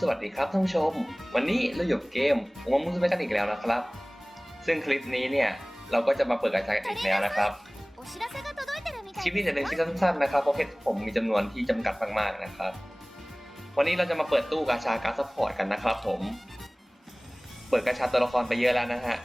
สวัสดีครับท่านผู้ชม วันนี้เราหยู่เกมงมมุสเมกันอีกแล้วนะครับ ซึ่งคลิปนี้เนี่ยเราก็จะมาเปิดกระชายกอีกแล้วนะครับคลิปนี้จะเป็นคลิปสั้นๆนะครับเพราะเพจผมมีจำนวนที่จำกัดมากๆนะครับ วันนี้เราจะมาเปิดตู้กาชาการซัพพอร์ตกันนะครับ ผม เปิดกาชาตัวละครไปเยอะแล้วนะฮะ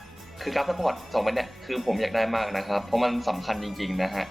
คือการซัพพอร์ตสองใบเนี่ยคือผมอยากได้มากนะครับ เพราะมันสำคัญจริงๆนะฮะ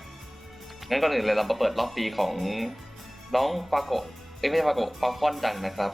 งั้นก่อนอื่นเลยเรามาเปิดรอบตีของน้องฟาโกเอ้ไม่ใช่ฟาโกฟาคอนจังนะครับ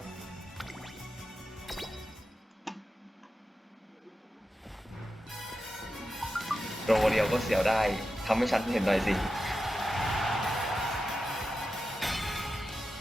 โรเดียวก็เสียวได้ทำให้ฉันเห็นหน่อยสิ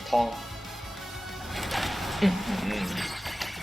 ทองอื้อหือ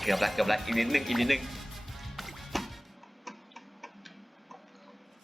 เกือบแล้วเกือบแล้วอีกนิดนึงอีกนิดนึง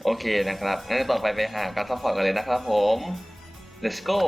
โอเคนะครับงั้นต่อไปไปหาการซัพพอร์ตกันเลยนะครับผม let's go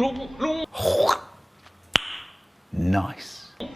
ลุงลุง Nice.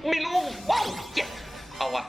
ไม่ลุงว้าวเจ็บเอา วะ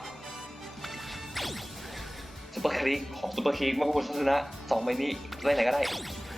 ซุปเปอร์ครีกของซุปเปอร์ครีกมาพูดชนะสองใบนี้ได้ไหนก็ได้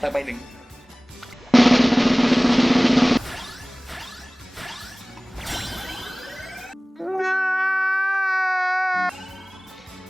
สักใบหนึ่ง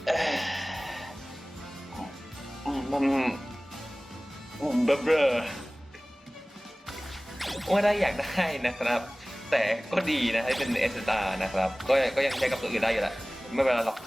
เอ่อมันเบลอๆว่าได้อยากได้นะครับ แต่ก็ดีนะให้เป็นเอสตานะครับ ก็ก็ยังใช้กับตัวอื่นได้อยู่แหละไม่เป็นไรหรอก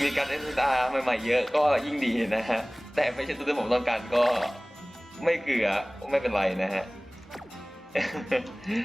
มีการเอสตาใหม่ๆเยอะก็ยิ่งดีนะฮะ แต่ไม่ใช่ตัวที่ผมต้องการก็ไม่เกลือไม่เป็นไรนะฮะ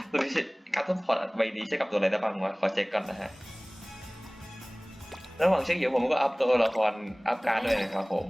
ตัวนี้การ์ดซัพพอร์ตใบนี้ใช้กับตัวอะไรได้บ้างวะขอเช็คก่อนนะฮะระหว่างเช็คอยู่ผมก็อัพตัวละครอัพการ์ดด้วยนะครับผม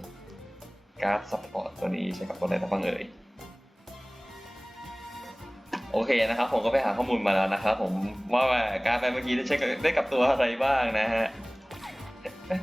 การ์ดซัพพอร์ตตัวนี้ใช้กับตัวอะไรได้บ้างเอ่ย โอเคนะครับผมก็ไปหาข้อมูลมาแล้วนะครับผมว่าการไปเมื่อกี้ได้ใช้ได้กับตัวอะไรบ้างนะฮะ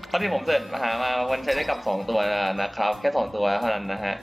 เท่าที่ผมเสิร์ชหามาวันใช้ได้กับ 2 ตัวนะครับ แค่ 2 ตัวเท่านั้นนะฮะ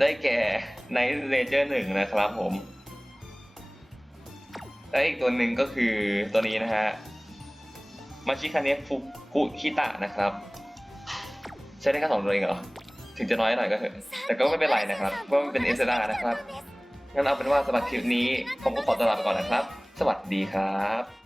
ได้แก่ในเ a เจอร์หนึ่งนะครับผมและอีกตัวหนึ่งก็คือตัวนี้นะฮะมาชิคาเนฟุกุคิตะนะครับ ใช้ได้แค่สองตัวเองเหรอ ถึงจะน้อยหน่อยก็เถอะแต่ก็ไม่เป็นไรนะครับเพราะมันเป็นเอสดานะครับ งั้นเอาเป็นว่าสำหรับคลิปนี้ ผมก็ขอตัวลาไปก่อนนะครับ สวัสดีครับ